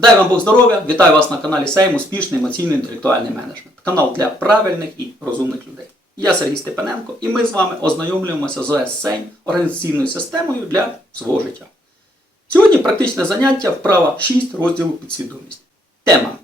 Дай вам Бог здоров'я! Вітаю вас на каналі Сейм Успішний емоційно-інтелектуальний менеджмент. Канал для правильних і розумних людей. Я Сергій Степаненко, і ми з вами ознайомлюємося з ОС Сейм організаційною системою для свого життя. Сьогодні практичне заняття вправа 6 розділу підсвідомість. Тема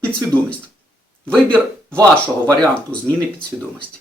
підсвідомість. Вибір вашого варіанту зміни підсвідомості.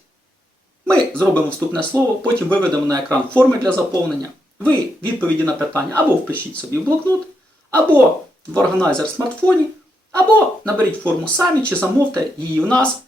Ми зробимо вступне слово, потім виведемо на екран форми для заповнення. Ви відповіді на питання або впишіть собі в блокнот, або в органайзер смартфоні, або наберіть форму самі чи замовте її в нас,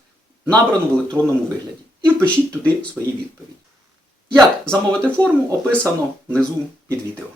набрану в електронному вигляді. І впишіть туди свої відповіді. Як замовити форму, описано внизу під відео.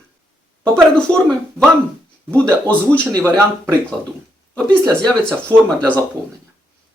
Попереду форми вам буде озвучений варіант прикладу. Опісля з'явиться форма для заповнення.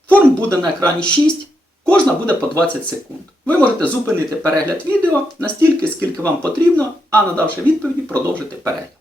Форм буде на екрані 6, кожна буде по 20 секунд. Ви можете зупинити перегляд відео настільки, скільки вам потрібно, а надавши відповіді, продовжити перегляд.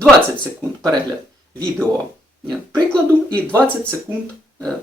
20 секунд перегляд відео прикладу і 20 секунд е,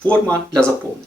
форма для заповнення.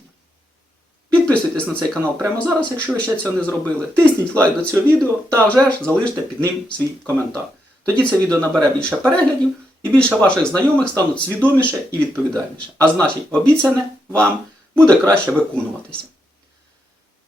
Підписуйтесь на цей канал прямо зараз, якщо ви ще цього не зробили. Тисніть лайк до цього відео та вже ж залиште під ним свій коментар. Тоді це відео набере більше переглядів і більше ваших знайомих стануть свідоміше і відповідальніше. А значить, обіцяне вам буде краще виконуватися.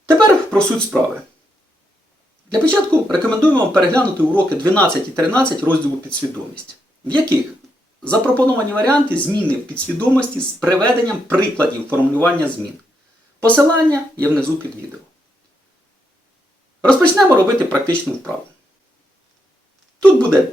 Тепер про суть справи. Для початку рекомендуємо вам переглянути уроки 12 і 13 розділу підсвідомість, в яких запропоновані варіанти зміни в підсвідомості з приведенням прикладів формулювання змін. Посилання є внизу під відео. Розпочнемо робити практичну вправу. Тут буде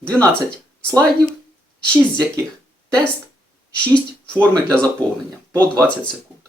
12 слайдів, 6 з яких тест, 6 форми для заповнення по 20 секунд.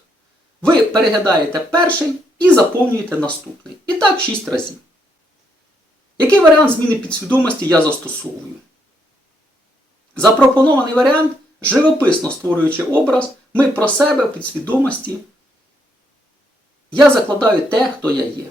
Ви переглядаєте перший і заповнюєте наступний. І так 6 разів. Який варіант зміни підсвідомості я застосовую? Запропонований варіант, живописно створюючи образ, ми про себе в підсвідомості. Я закладаю те, хто я є.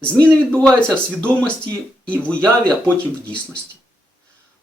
Зміни відбуваються в свідомості і в уяві, а потім в дійсності.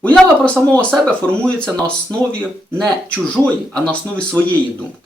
Уява про самого себе формується на основі не чужої, а на основі своєї думки.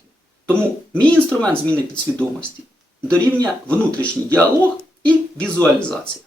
Тому мій інструмент зміни підсвідомості дорівнює внутрішній діалог і візуалізація.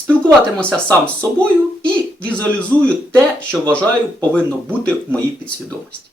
Спілкуватимуся сам з собою і візуалізую те, що вважаю повинно бути в моїй підсвідомості.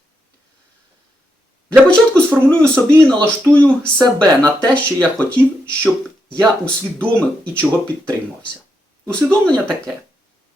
Для початку сформулюю собі і налаштую себе на те, що я хотів, щоб я усвідомив і чого підтримувався. Усвідомлення таке.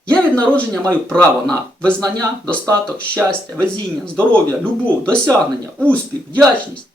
Я від народження маю право на визнання, достаток, щастя, везіння, здоров'я, любов, досягнення, успіх, вдячність.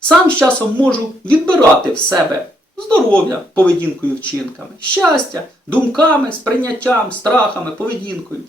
Сам з часом можу відбирати в себе здоров'я поведінкою вчинками, щастя, думками, сприйняттям, страхами, поведінкою,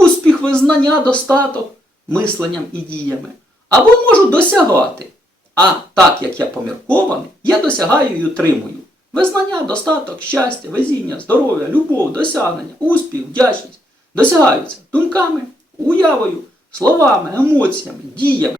успіх, визнання, достаток, мисленням і діями. Або можу досягати. А так як я поміркований, я досягаю і утримую. Визнання, достаток, щастя, везіння, здоров'я, любов, досягнення, успіх, вдячність досягаються думками, уявою, словами, емоціями, діями.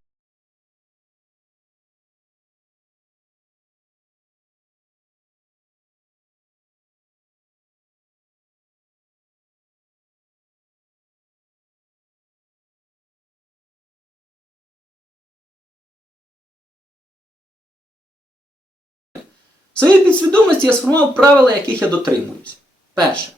В своїй підсвідомості я сформував правила, яких я дотримуюсь. Перше.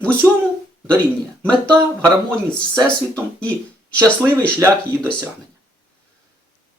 В усьому дорівнює мета в гармонії з Всесвітом і щасливий шлях її досягнення.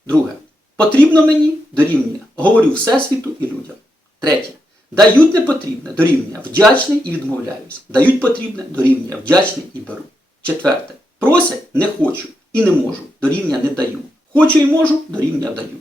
Друге. Потрібно мені дорівнює. Говорю Всесвіту і людям. Третє. Дають непотрібне дорівнює вдячний і відмовляюсь. Дають потрібне дорівнює вдячний і беру. Четверте. Просять не хочу і не можу. Дорівнює не даю. Хочу і можу, дорівнює даю.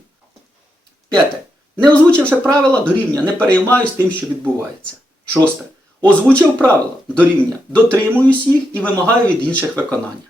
П'яте. Не озвучивши правила, дорівнює не переймаюсь тим, що відбувається. Шосте. Озвучив правила дорівнює дотримуюсь їх і вимагаю від інших виконання.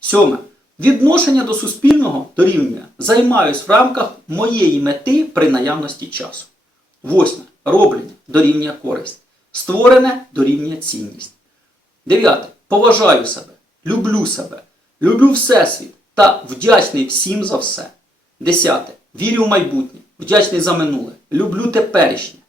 Сьоме. Відношення до суспільного дорівнює займаюсь в рамках моєї мети при наявності часу. Восьме. Роблення дорівнює користь. Створене дорівнює цінність. Дев'яте. Поважаю себе, люблю себе, люблю Всесвіт та вдячний всім за все. Десяте. Вірю в майбутнє, вдячний за минуле, люблю теперішнє.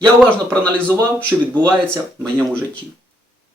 Я уважно проаналізував, що відбувається в моєму житті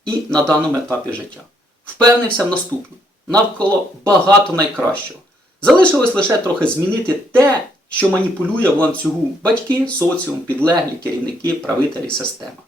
і на даному етапі життя. Впевнився в наступному. Навколо багато найкращого. Залишилось лише трохи змінити те, що маніпулює в ланцюгу батьки, соціум, підлеглі, керівники, правителі, система.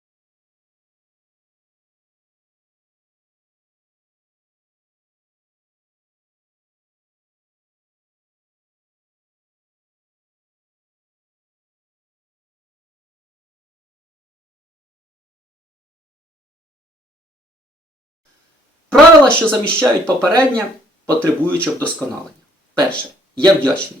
Правила, що заміщають попереднє, потребуючи вдосконалення. Перше. Я вдячний.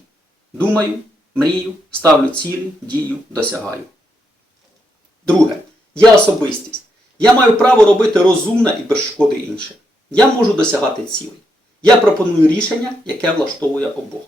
Думаю, мрію, ставлю цілі, дію, досягаю. Друге. Я особистість. Я маю право робити розумне і без шкоди інших. Я можу досягати цілей. Я пропоную рішення, яке влаштовує обох.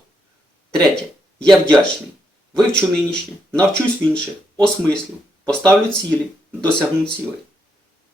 Третє. Я вдячний. Вивчу нинішнє, навчусь в інших, осмислю, поставлю цілі, досягну цілей.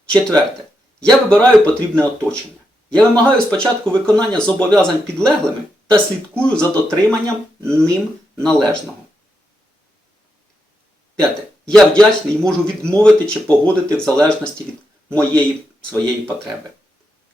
Четверте. Я вибираю потрібне оточення. Я вимагаю спочатку виконання зобов'язань підлеглими та слідкую за дотриманням ним належного. П'яте. Я вдячний і можу відмовити чи погодити в залежності від моєї своєї потреби.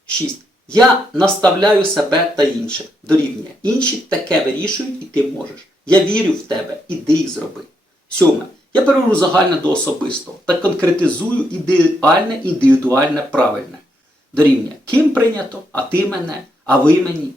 6. Я наставляю себе та інших. Дорівнює. Інші таке вирішують, і ти можеш. Я вірю в тебе, іди і зроби. Сьоме. Я беру загальне до особистого та конкретизую ідеальне, індивідуальне, правильне. Дорівнює. Ким прийнято, а ти мене, а ви мені.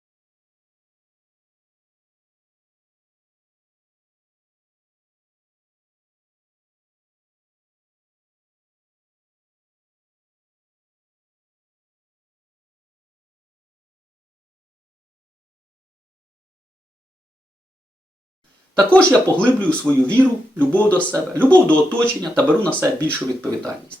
Також я поглиблюю свою віру, любов до себе, любов до оточення та беру на себе більшу відповідальність.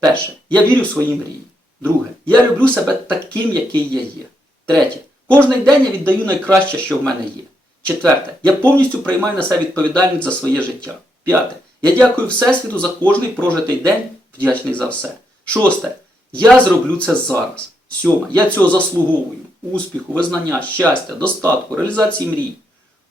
Перше. Я вірю в свої мрії. Друге. Я люблю себе таким, який я є. Третє. Кожний день я віддаю найкраще, що в мене є. Четверте. Я повністю приймаю на себе відповідальність за своє життя. П'яте. Я дякую Всесвіту за кожний прожитий день, вдячний за все. Шосте. Я зроблю це зараз. Сьоме. Я цього заслуговую. Успіху, визнання, щастя, достатку, реалізації мрій.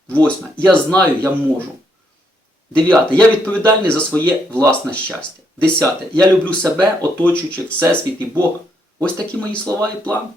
Восьме. Я знаю, я можу. Дев'яте. Я відповідальний за своє власне щастя. Десяте. Я люблю себе, оточуючи Всесвіт і Бога. Ось такі мої слова і план.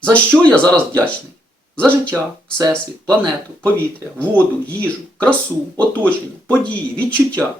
За що я зараз вдячний? За життя, всесвіт, планету, повітря, воду, їжу, красу, оточення, події, відчуття.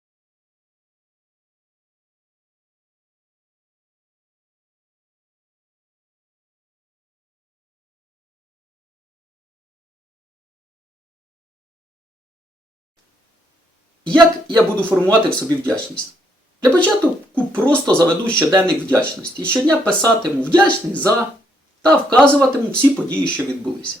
Як я буду формувати в собі вдячність? Для початку просто заведу щоденник вдячності і щодня писатиму вдячний за та вказуватиму всі події, що відбулися.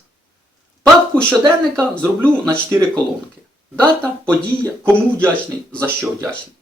Папку щоденника зроблю на 4 колонки. Дата, подія, кому вдячний, за що вдячний.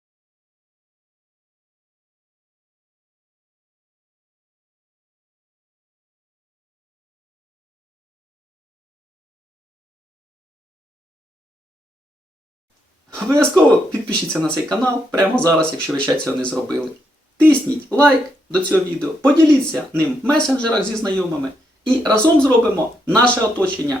Обов'язково підпишіться на цей канал прямо зараз, якщо ви ще цього не зробили. Тисніть лайк до цього відео, поділіться ним в месенджерах зі знайомими і разом зробимо наше оточення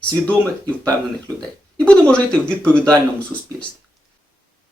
свідомих і впевнених людей. І будемо жити в відповідальному суспільстві.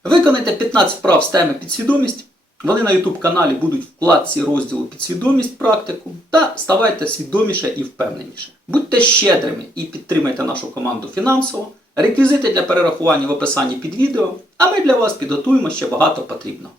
Виконайте 15 вправ з теми підсвідомість. Вони на YouTube каналі будуть вкладці розділу підсвідомість практику та ставайте свідоміше і впевненіше. Будьте щедрими і підтримайте нашу команду фінансово. Реквізити для перерахування в описанні під відео, а ми для вас підготуємо ще багато потрібного.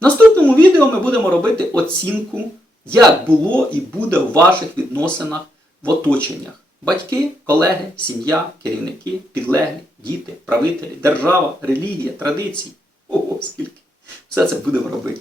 В наступному відео ми будемо робити оцінку, як було і буде в ваших відносинах в оточеннях. Батьки, колеги, сім'я, керівники, підлеглі, діти, правителі, держава, релігія, традиції. Ого, скільки! Все це будемо робити.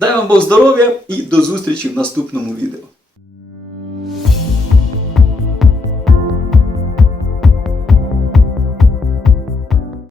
Дай вам Бог здоров'я і до зустрічі в наступному відео.